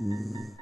Mm-hmm.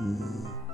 嗯。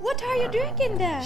What are you drinking there?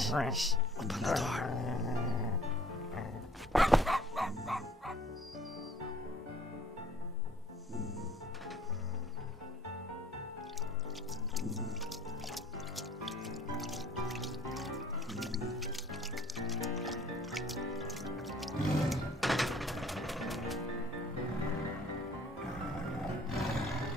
Open the door.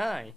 Hi.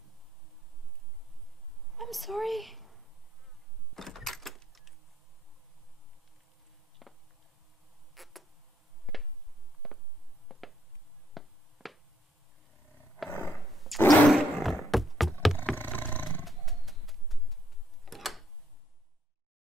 I'm sorry.